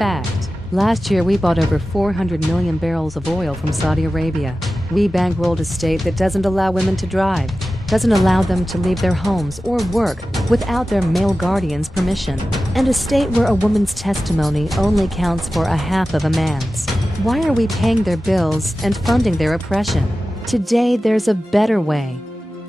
Fact. Last year we bought over 400 million barrels of oil from Saudi Arabia. We bankrolled a state that doesn't allow women to drive, doesn't allow them to leave their homes or work without their male guardian's permission, and a state where a woman's testimony only counts for a half of a man's. Why are we paying their bills and funding their oppression? Today there's a better way.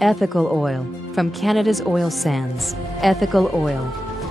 Ethical oil from Canada's oil sands. Ethical oil,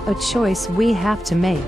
a choice we have to make.